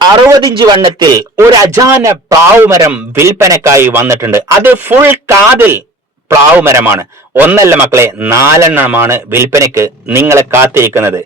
അറുപതിഞ്ച് വണ്ണത്തിൽ ഒരു അജാന പ്ലാവുമരം വിൽപ്പനക്കായി വന്നിട്ടുണ്ട്. അത് ഫുൾ കാതിൽ പ്ലാവുമരമാണ്. ഒന്നല്ല മക്കളെ നാലെണ്ണമാണ് വിൽപ്പനയ്ക്ക് നിങ്ങളെ കാത്തിരിക്കുന്നത്.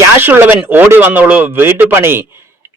ക്യാഷ് ഉള്ളവൻ ഓടി വന്നോളൂ വീട്ടുപണി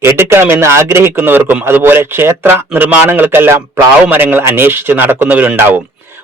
എടുക്കണമെന്ന് ആഗ്രഹിക്കുന്നവർക്കും അതുപോലെ ക്ഷേത്ര നിർമ്മാണങ്ങൾക്കെല്ലാം പ്ലാവ് മരങ്ങൾ അന്വേഷിച്ച് നടക്കുന്നവരുണ്ടാവും.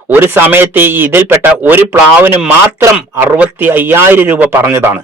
ഒരു സമയത്ത് ഇതിൽപ്പെട്ട ഒരു പ്ലാവിന് മാത്രം അറുപത്തി അയ്യായിരം രൂപ പറഞ്ഞതാണ്.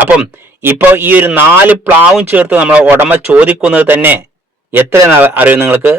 അപ്പം ഇപ്പോൾ ഈ ഒരു നാല് പ്ലാവും ചേർത്ത് നമ്മൾ ഉടമ ചോദിക്കുന്നത് തന്നെ എത്ര അറിയും നിങ്ങൾക്ക്?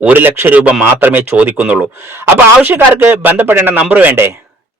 ഒരു ലക്ഷം രൂപ മാത്രമേ ചോദിക്കുന്നുള്ളൂ. അപ്പൊ ആവശ്യക്കാർക്ക് ബന്ധപ്പെടേണ്ട നമ്പർ വേണ്ടേ?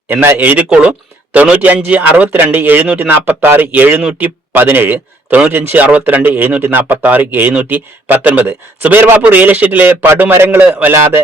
എന്നാൽ എഴുതിക്കോളൂ. തൊണ്ണൂറ്റി അഞ്ച് അറുപത്തിരണ്ട് എഴുന്നൂറ്റി നാൽപ്പത്തി ആറ് എഴുന്നൂറ്റി പതിനേഴ് തൊണ്ണൂറ്റഞ്ച് അറുപത്തിരണ്ട് എഴുന്നൂറ്റി നാൽപ്പത്തി ആറ് എഴുന്നൂറ്റി പത്തൊൻപത്. സുബൈർ ബാപ്പു റിയൽ എസ്റ്റേറ്റിലെ പടുമരങ്ങൾ വല്ലാതെ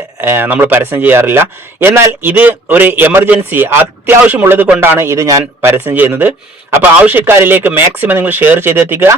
നമ്മൾ പരസ്യം ചെയ്യാറില്ല. എന്നാൽ ഇത് ഒരു എമർജൻസി അത്യാവശ്യമുള്ളത് കൊണ്ടാണ് ഇത് ഞാൻ പരസ്യം ചെയ്യുന്നത്. അപ്പോൾ ആവശ്യക്കാരിലേക്ക് മാക്സിമം നിങ്ങൾ ഷെയർ ചെയ്തെത്തിക്കുക.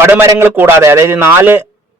പടുമരങ്ങൾ കൂടാതെ അതായത് നാല്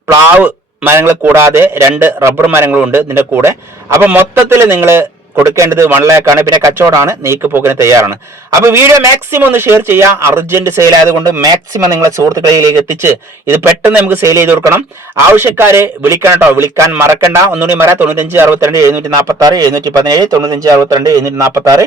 പ്ലാവ് മരങ്ങൾ കൂടാതെ രണ്ട് റബ്ബർ മരങ്ങളും ഉണ്ട് ഇതിന്റെ കൂടെ. അപ്പൊ മൊത്തത്തിൽ നിങ്ങൾ കൊടുക്കേണ്ടത് വൺ ലാക്കാണ് പിന്നെ കച്ചവടമാണ്. നീക്ക് പോകുന്ന തയ്യാറാണ്. അപ്പൊ വീഡിയോ മാക്സിമം ഒന്ന് ഷെയർ ചെയ്യുക അർജന്റ് സെയിൽ ആയതുകൊണ്ട് മാക്സിമം നിങ്ങളെ സുഹൃത്തുക്കളിലേക്ക് എത്തിച്ച് ഇത് പെട്ടെന്ന് നമുക്ക് സെയിൽ ചെയ്ത് കൊടുക്കണം. ആവശ്യക്കാരെ വിളിക്കണം കേട്ടോ. വിളിക്കാൻ മറക്കണ്ട. ഒന്നുകൂടി മറ തൊണ്ണൂറ്റഞ്ച് അറുപത്തിരണ്ട് എഴുന്നൂറ്റി നാൽപ്പത്തി ആറ് എഴുന്നൂറ്റി പതിനേഴ് തൊണ്ണൂറ്റഞ്ച് അറുപത്തിരണ്ട് എഴുന്നൂറ്റി നാൽപ്പത്തി ആറ്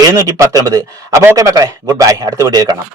എഴുന്നൂറ്റി പത്തൊൻപത്. അപ്പോൾ ഓക്കെ മക്കളെ ഗുഡ് ബൈ അടുത്ത വീഡിയോയിൽ കാണാം.